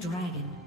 dragon.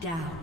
Down.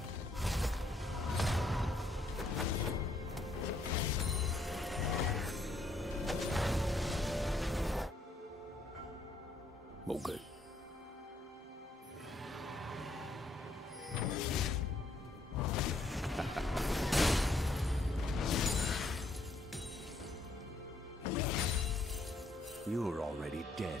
You were already dead.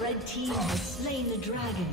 Red team has slain the dragon.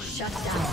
Shut down.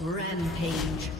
Rampage.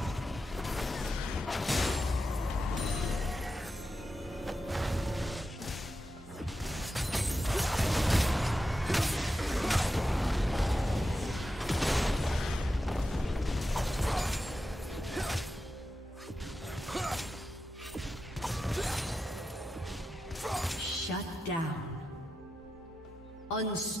Unstoppable.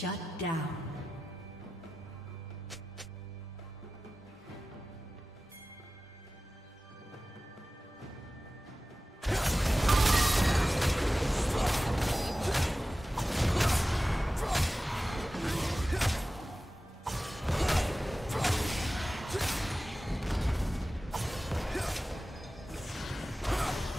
Shut down.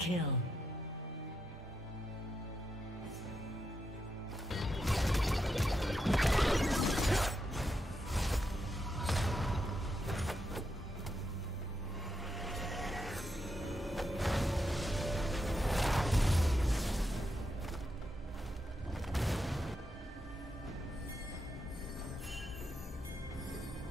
Kill.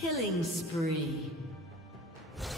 Killing spree.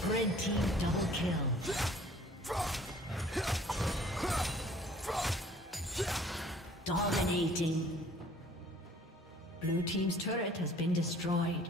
Red team double kill. Dominating. Blue team's turret has been destroyed.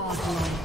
Godlike.